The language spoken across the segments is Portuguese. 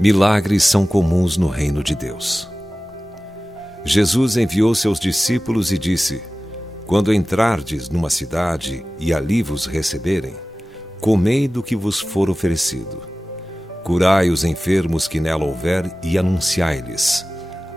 Milagres são comuns no reino de Deus. Jesus enviou seus discípulos e disse: Quando entrardes numa cidade e ali vos receberem, comei do que vos for oferecido. Curai os enfermos que nela houver e anunciai-lhes: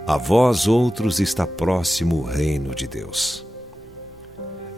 A vós outros está próximo o reino de Deus.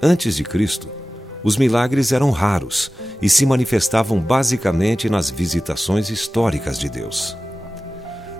Antes de Cristo, os milagres eram raros e se manifestavam basicamente nas visitações históricas de Deus.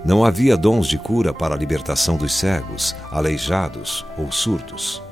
Não havia dons de cura para a libertação dos cegos, aleijados ou surdos.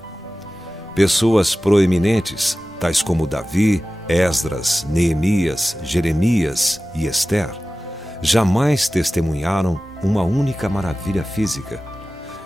Pessoas proeminentes, tais como Davi, Esdras, Neemias, Jeremias e Esther, jamais testemunharam uma única maravilha física,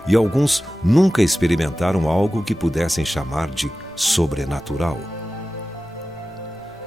e alguns nunca experimentaram algo que pudessem chamar de sobrenatural.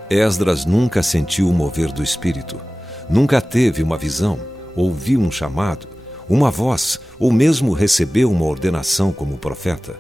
Esdras nunca sentiu o mover do Espírito, nunca teve uma visão, ouviu um chamado, uma voz ou mesmo recebeu uma ordenação como profeta.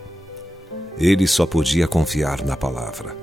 Ele só podia confiar na palavra.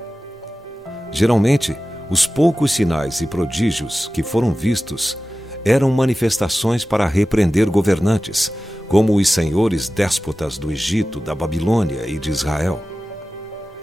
Geralmente, os poucos sinais e prodígios que foram vistos eram manifestações para repreender governantes, como os senhores déspotas do Egito, da Babilônia e de Israel.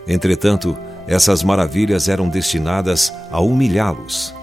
Entretanto, essas maravilhas eram destinadas a humilhá-los,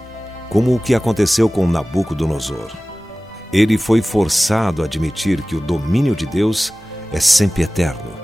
como o que aconteceu com Nabucodonosor. Ele foi forçado a admitir que o domínio de Deus é sempre eterno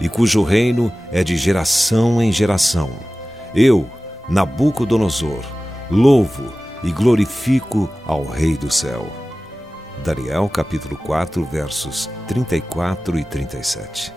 e cujo reino é de geração em geração. Eu, Nabucodonosor, louvo e glorifico ao Rei do céu. Daniel capítulo 4, versos 34 e 37.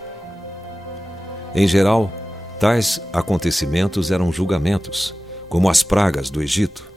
Em geral, Tais acontecimentos eram julgamentos, como as pragas do Egito.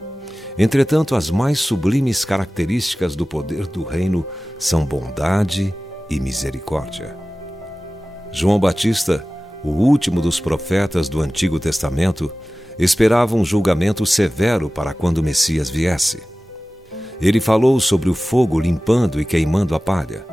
Entretanto, as mais sublimes características do poder do reino são bondade e misericórdia. João Batista, o último dos profetas do Antigo Testamento, esperava um julgamento severo para quando o Messias viesse. Ele falou sobre o fogo limpando e queimando a palha.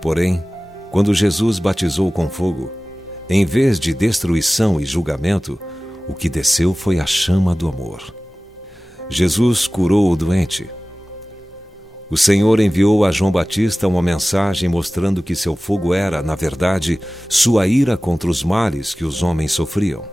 Porém, quando Jesus batizou com fogo, em vez de destruição e julgamento, o que desceu foi a chama do amor. Jesus curou o doente. O Senhor enviou a João Batista uma mensagem mostrando que seu fogo era, na verdade, sua ira contra os males que os homens sofriam.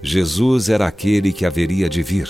Jesus era aquele que haveria de vir,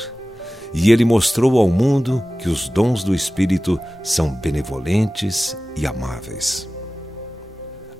e ele mostrou ao mundo que os dons do Espírito são benevolentes e amáveis.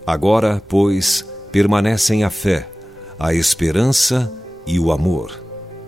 Agora, pois, permanecem a fé, a esperança e o amor.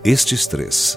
Estes três.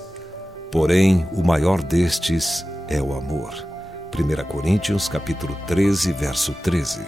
Porém, o maior destes é o amor. 1 Coríntios capítulo 13, verso 13.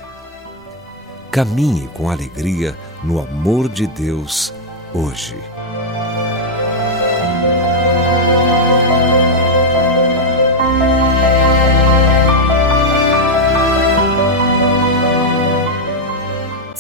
Caminhe com alegria no amor de Deus hoje.